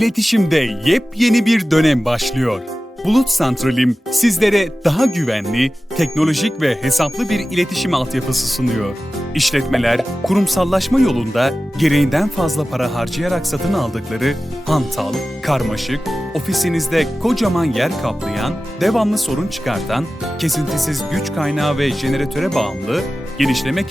İletişimde yepyeni bir dönem başlıyor. Bulut Santralim sizlere daha güvenli, teknolojik ve hesaplı bir iletişim altyapısı sunuyor. İşletmeler kurumsallaşma yolunda gereğinden fazla para harcayarak satın aldıkları hantal, karmaşık, ofisinizde kocaman yer kaplayan, devamlı sorun çıkartan, kesintisiz güç kaynağı ve jeneratöre bağımlı, genişlemek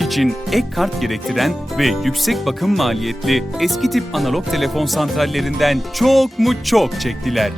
için ek kart gerektiren ve yüksek bakım maliyetli eski tip analog telefon santrallerinden çok mu çok çektiler.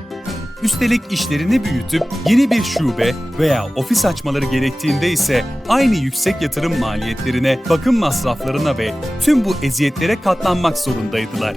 Üstelik işlerini büyütüp yeni bir şube veya ofis açmaları gerektiğinde ise aynı yüksek yatırım maliyetlerine, bakım masraflarına ve tüm bu eziyetlere katlanmak zorundaydılar.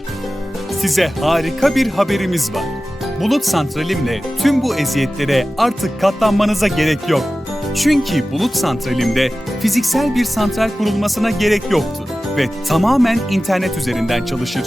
Size harika bir haberimiz var. Bulut Santralim'le tüm bu eziyetlere artık katlanmanıza gerek yok. Çünkü Bulut Santralim'de fiziksel bir santral kurulmasına gerek yoktur ve tamamen internet üzerinden çalışır.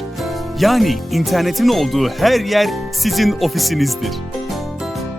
Yani internetin olduğu her yer sizin ofisinizdir.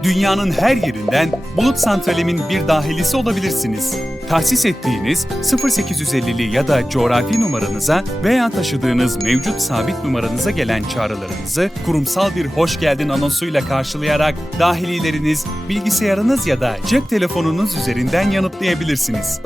Dünyanın her yerinden Bulut Santralim'in bir dahilisi olabilirsiniz. Tahsis ettiğiniz 0850'li ya da coğrafi numaranıza veya taşıdığınız mevcut sabit numaranıza gelen çağrılarınızı kurumsal bir hoş geldin anonsuyla karşılayarak dahilileriniz, bilgisayarınız ya da cep telefonunuz üzerinden yanıtlayabilirsiniz.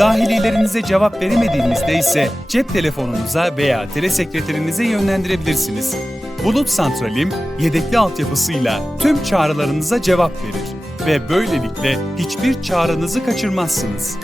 Dahililerinize cevap veremediğinizde ise cep telefonunuza veya telesekreterinize yönlendirebilirsiniz. Bulut Santralim yedekli altyapısıyla tüm çağrılarınıza cevap verir ve böylelikle hiçbir çağrınızı kaçırmazsınız.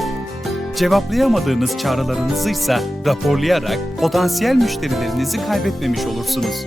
Cevaplayamadığınız çağrılarınızı ise raporlayarak potansiyel müşterilerinizi kaybetmemiş olursunuz.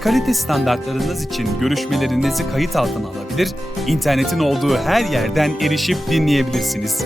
Kalite standartlarınız için görüşmelerinizi kayıt altına alabilir, internetin olduğu her yerden erişip dinleyebilirsiniz.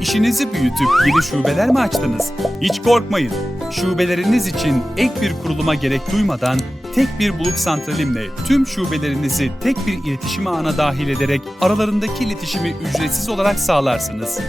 İşinizi büyütüp yeni şubeler mi açtınız? Hiç korkmayın. Şubeleriniz için ek bir kuruluma gerek duymadan tek bir bulut santralimle tüm şubelerinizi tek bir iletişim ağına dahil ederek aralarındaki iletişimi ücretsiz olarak sağlarsınız.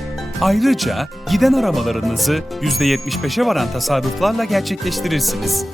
Ayrıca giden aramalarınızı %75'e varan tasarruflarla gerçekleştirirsiniz.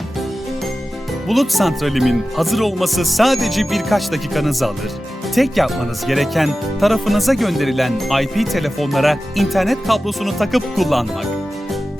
Bulut santralimin hazır olması sadece birkaç dakikanızı alır. Tek yapmanız gereken tarafınıza gönderilen IP telefonlara internet kablosunu takıp kullanmak.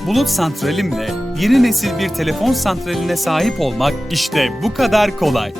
Bulut santralimle yeni nesil bir telefon santraline sahip olmak işte bu kadar kolay.